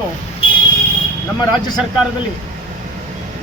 ಇವತ್ತು ನಮ್ಮ ರಾಜ್ಯ ಸರ್ಕಾರದಲ್ಲಿ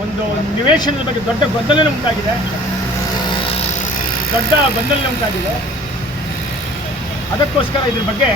ಒಂದು ನಿವೇಶನದ ಬಗ್ಗೆ ದೊಡ್ಡ ಗೊಂದಲ ಉಂಟಾಗಿದೆ. ದೊಡ್ಡ ಗೊಂದಲ ಉಂಟಾಗಿದೆ. ಅದಕ್ಕೋಸ್ಕರ ಇದ್ರ ಬಗ್ಗೆ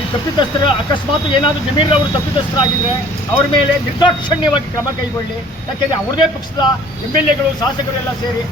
ಈ ತಪ್ಪಿತಸ್ಥರ ಅಕಸ್ಮಾತ್ ಏನಾದರೂ ಜಮೀರ್ ಅವರು ತಪ್ಪಿತಸ್ಥರಾಗಿದ್ದರೆ ಅವ್ರ ಮೇಲೆ ನಿರ್ದಾಕ್ಷಣ್ಯವಾಗಿ ಕ್ರಮ ಕೈಗೊಳ್ಳಿ. ಯಾಕೆಂದರೆ ಅವ್ರದೇ ಪಕ್ಷದ ಎಂ ಎಲ್ ಎಗಳು ಶಾಸಕರು ಎಲ್ಲ ಸೇರಿ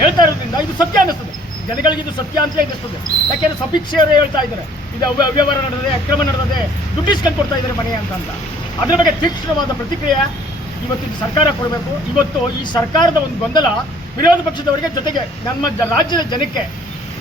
ಹೇಳ್ತಾ ಇರೋದ್ರಿಂದ ಇದು ಸತ್ಯ ಅನ್ನಿಸ್ತದೆ. ಜನಗಳಿಗೆ ಇದು ಸತ್ಯ ಅಂತಲೇ ಅನ್ನಿಸ್ತದೆ. ಯಾಕೆಂದ್ರೆ ಸಮೀಕ್ಷೆಯವರೇ ಹೇಳ್ತಾ ಇದ್ದಾರೆ. ಇದು ಅವ್ಯ ಅವ್ಯವಹಾರ ನಡೆದಿದೆ, ಅಕ್ರಮ ನಡೆದಿದೆ ದುಡ್ಡಿಸ್ಕೊಂಡು ಕೊಡ್ತಾ ಇದ್ದಾರೆ ಮನೆ ಅಂತ ಅಂತ. ಅದರ ಬಗ್ಗೆ ತೀಕ್ಷ್ಣವಾದ ಪ್ರತಿಕ್ರಿಯೆ ಇವತ್ತಿನ ಸರ್ಕಾರ ಕೊಡಬೇಕು. ಇವತ್ತು ಈ ಸರ್ಕಾರದ ಒಂದು ಗೊಂದಲ ವಿರೋಧ ಪಕ್ಷದವರಿಗೆ ಜೊತೆಗೆ ನಮ್ಮ ರಾಜ್ಯದ ಜನಕ್ಕೆ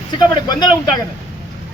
ಸಿಕ್ಕಾಪಟ್ಟೆ ಗೊಂದಲ ಉಂಟಾಗಿದೆ.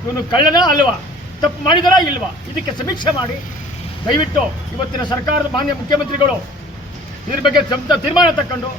ಇವನು ಕಳ್ಳನ ಅಲ್ವಾ? ತಪ್ಪು ಮಾಡಿದರಾ ಇಲ್ವಾ? ಇದಕ್ಕೆ ಸಮೀಕ್ಷೆ ಮಾಡಿ. ದಯವಿಟ್ಟು ಇವತ್ತಿನ ಸರ್ಕಾರದ ಮಾನ್ಯ ಮುಖ್ಯಮಂತ್ರಿಗಳು ಇದ್ರ ಬಗ್ಗೆ ಸ್ವಂತ ತೀರ್ಮಾನ ತಕೊಂಡು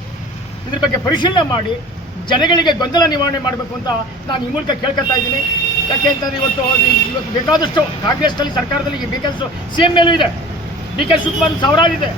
ಇದ್ರ ಬಗ್ಗೆ ಪರಿಶೀಲನೆ ಮಾಡಿ. ಜನಗಳಿಗೆ ಗೊಂದಲ ನಿವಾರಣೆ ಮಾಡಬೇಕು ಅಂತ ನಾನು ಈ ಮೂಲಕ ಕೇಳ್ಕೊತಾ ಇದ್ದೀನಿ. ಯಾಕೆ ಅಂತಂದ್ರೆ ಇವತ್ತು ಇವತ್ತು ಬೇಕಾದಷ್ಟು ಕಾಂಗ್ರೆಸ್ನಲ್ಲಿ ಸರ್ಕಾರದಲ್ಲಿ ಈಗ ಬೇಕಾದಷ್ಟು ಸಿ ಎಂ ಮೇಲೂ ಇದೆ. ಡಿ ಕೆ ಶಿವಕುಮಾರ್ ಸಾವಿರಾರು ಇದೆ.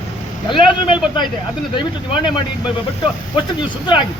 ಎಲ್ಲದ್ರ ಮೇಲೆ ಬರ್ತಾ ಇದೆ. ಅದನ್ನು ದಯವಿಟ್ಟು ನಿವಾರಣೆ ಮಾಡಿ ಬಿಟ್ಟು ಫಸ್ಟ್ ನೀವು ಶುದ್ಧ ಆಗಿ.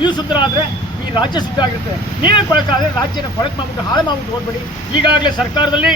ನೀವು ಶುದ್ಧ ಆದರೆ ಈ ರಾಜ್ಯ ಶುದ್ಧ ಆಗಿರುತ್ತೆ. ನೀವೇ ಆದರೆ ರಾಜ್ಯನ ಕೊಳಕು ಮಾಡ್ಬಿಟ್ಟು ಹಾಳು ಮಾಡ್ಬಿಟ್ಟು ಹೋಗ್ಬೇಡಿ. ಈಗಾಗಲೇ ಸರ್ಕಾರದಲ್ಲಿ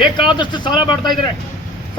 ಬೇಕಾದಷ್ಟು ಸಾಲ ಮಾಡ್ತಾ ಇದ್ದಾರೆ.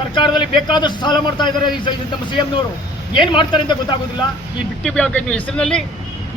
ಸರ್ಕಾರದಲ್ಲಿ ಬೇಕಾದಷ್ಟು ಸಾಲ ಮಾಡ್ತಾ ಇದ್ದಾರೆ ನಮ್ಮ ಸಿ ಎಂನವರು ಏನು ಮಾಡ್ತಾರೆ ಅಂತ ಗೊತ್ತಾಗೋದಿಲ್ಲ. ಈ ಬಿಟ್ಟಿ ಭಾಗ್ಯ ಹೆಸರಿನಲ್ಲಿ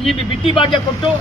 ಈ ಬಿಟ್ಟಿ ಭಾಗ್ಯ ಕೊಟ್ಟು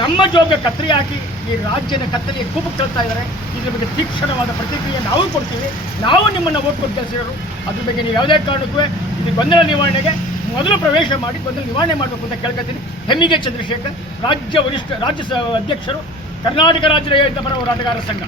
ನಮ್ಮ ಜೋಗ ಕತ್ತರಿ ಹಾಕಿ ಈ ರಾಜ್ಯದ ಕತ್ತರಿಗೆ ಕೂಪು ತಳ್ತಾ ಇದ್ದಾರೆ. ಇದ್ರ ಬಗ್ಗೆ ತೀಕ್ಷಣವಾದ ಪ್ರತಿಕ್ರಿಯೆ ನಾವು ಕೊಡ್ತೀವಿ. ನಾವು ನಿಮ್ಮನ್ನು ಓಟ್ ಕೊಟ್ಟು ಕೆಲಸಿರೋರು ಅದ್ರ ಬಗ್ಗೆ ನೀವು ಯಾವುದೇ ಕಾರಣಕ್ಕೂ ಇದು ಗೊಂದಲ ನಿವಾರಣೆಗೆ ಮೊದಲು ಪ್ರವೇಶ ಮಾಡಿ ಗೊಂದಲ ನಿವಾರಣೆ ಮಾಡಬೇಕು ಅಂತ ಕೇಳ್ಕೊತೀನಿ. ಹೆಮ್ಮಿಗೆ ಚಂದ್ರಶೇಖರ್, ರಾಜ್ಯ ವರಿಷ್ಠ, ರಾಜ್ಯ ಅಧ್ಯಕ್ಷರು, ಕರ್ನಾಟಕ ರಾಜ್ಯ ರೈತ ಪರ ಸಂಘ.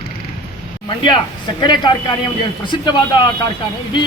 ಮಂಡ್ಯ ಸಕ್ಕರೆ ಕಾರ್ಖಾನೆ ಒಂದು ಪ್ರಸಿದ್ಧವಾದ ಕಾರ್ಖಾನೆ. ಇಡೀ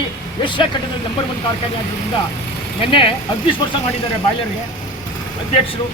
ಏಷ್ಯಾ ಖಂಡದಲ್ಲಿ ನಂಬರ್ ಒನ್ ಕಾರ್ಖಾನೆ ಆಗಿರೋದ್ರಿಂದ ನಿನ್ನೆ ಅಗ್ನಿಸ್ಪರ್ಶ ಮಾಡಿದ್ದಾರೆ ಬಾಯ್ಲರ್ಗೆ ಅಧ್ಯಕ್ಷರು.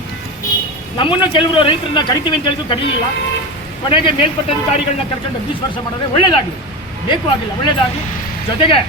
ನಮ್ಮನ್ನು ಕೆಲವರು ರೈತರನ್ನ ಕಡಿತೀವಿ ಅಂತ ಹೇಳಿದ್ರು, ಕರೀಲಿಲ್ಲ. ಕೊನೆಗೆ ಮೇಲ್ಪಟ್ಟಾಧಿಕಾರಿಗಳನ್ನ ಕರ್ಕೊಂಡು ಅಗ್ನಿಸ್ಪರ್ಶ ಮಾಡಿದ್ರೆ ಒಳ್ಳೇದಾಗಲಿ. ಬೇಕು ಆಗಿಲ್ಲ, ಒಳ್ಳೇದಾಗಲಿ. ಜೊತೆಗೆ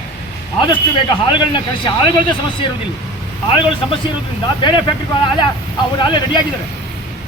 ಆದಷ್ಟು ಬೇಗ ಹಾಳುಗಳನ್ನ ಕಳಿಸಿ ಹಾಳುಗಳದ್ದೇ ಸಮಸ್ಯೆ ಇರೋದಿಲ್ಲ ಹಾಳುಗಳ ಸಮಸ್ಯೆ ಇರೋದ್ರಿಂದ ಬೇರೆ ಫ್ಯಾಕ್ಟ್ರಿ ಆಲೆ ಅವರು ಅಲ್ಲೇ ರೆಡಿಯಾಗಿದ್ದಾರೆ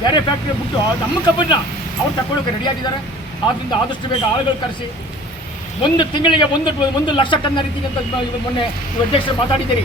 ಬೇರೆ ಫ್ಯಾಕ್ಟ್ರಿ ಬಿಟ್ಟು ನಮ್ಮ ಕಬ್ಬನ್ನ ಅವ್ರು ತಗೊಳ್ಳೋಕೆ ರೆಡಿಯಾಗಿದ್ದಾರೆ ಆದ್ದರಿಂದ ಆದಷ್ಟು ಬೇಗ ಆಳುಗಳು ಕರೆಸಿ ಒಂದು ತಿಂಗಳಿಗೆ ಒಂದು ಒಂದು ಲಕ್ಷ ಟನ್ ರೀತಿಗೆ ಅಂತ ಮೊನ್ನೆ ಅಧ್ಯಕ್ಷರು ಮಾತಾಡಿದ್ದೀರಿ.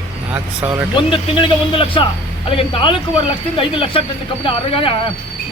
ಒಂದು ತಿಂಗಳಿಗೆ ಒಂದು ಲಕ್ಷ ಅಲ್ಲಿಗೆ ನಾಲ್ಕೂವರೆ ಲಕ್ಷದಿಂದ ಐದು ಲಕ್ಷ ಟನ್ ಕಬ್ಬಿಣ ಅರಗಾರ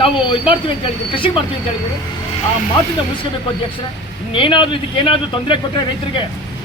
ನಾವು ಇದು ಮಾಡ್ತೀವಿ ಅಂತ ಹೇಳಿದ್ರು ಕೃಷಿ ಮಾಡ್ತೀವಿ ಅಂತ ಹೇಳಿದ್ರು ಆ ಮಾತನ್ನ ಮುಗಿಸ್ಕೋಬೇಕು ಅಧ್ಯಕ್ಷರೇ. ಇನ್ನೇನಾದರೂ ಇದಕ್ಕೆ ಏನಾದರೂ ತೊಂದರೆ ಕೊಟ್ಟರೆ ರೈತರಿಗೆ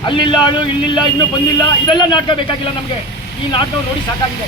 ಅಲ್ಲಿಲ್ಲ ಅಳು ಇಲ್ಲಿಲ್ಲ ಇನ್ನೂ ಬಂದಿಲ್ಲ ಇವೆಲ್ಲ ನಾಟಕ ಬೇಕಾಗಿಲ್ಲ ನಮಗೆ. ಈ ನಾಟಕ ನೋಡಿ ಸಾಕಾಗಿದೆ.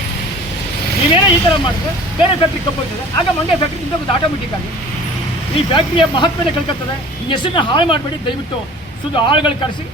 ನೀವೇನೇ ಈ ಥರ ಮಾಡಿದ್ರೆ ಬೇರೆ ಫ್ಯಾಕ್ಟ್ರಿ ಕಬ್ಬು ಇದೆ ಆಗ ಮಂಡ್ಯ ಫ್ಯಾಕ್ಟ್ರಿ ಒಂದು ಆಟೋಮೆಟಿಕ್ ಆಗಿ ಈ ಫ್ಯಾಕ್ಟ್ರಿಯ ಮಹತ್ವನೇ ಕಲ್ಕತ್ತದೆ ಈ ಹೆಸರನ್ನ ಹಾಳು ಮಾಡಬೇಡಿ, ದಯವಿಟ್ಟು ಶುದ್ಧ ಆಳುಗಳು ಕರೆಸಿ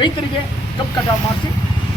ರೈತರಿಗೆ ಕಬ್ಬು ಕಟಾವು ಮಾಡಿಸಿ,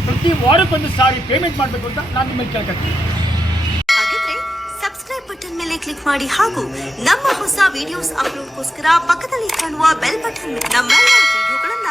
ಪ್ರತಿ ವಾರಕ್ಕೊಂದು ಸಾರಿ ಪೇಮೆಂಟ್ ಮಾಡಬೇಕು ಅಂತ ನಾನು ನಿಮಗೆ ಹಾಗಿದ್ರೆ ಸಬ್ಸ್ಕ್ರೈಬ್ ಬಟನ್ ಮೇಲೆ ಕ್ಲಿಕ್ ಮಾಡಿ ಹಾಗೂ ನಮ್ಮ ಹೊಸ ವಿಡಿಯೋಸ್ ಅಪ್ಲೋಡ್ಗೋಸ್ಕರ ಪಕ್ಕದಲ್ಲಿ ಕಾಣುವ ಬೆಲ್ ಬಟನ್ ನಮ್ಮ ವಿಡಿಯೋಗಳನ್ನ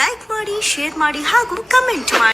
ಲೈಕ್ ಮಾಡಿ ಶೇರ್ ಮಾಡಿ ಹಾಗೂ ಕಮೆಂಟ್ ಮಾಡಿ.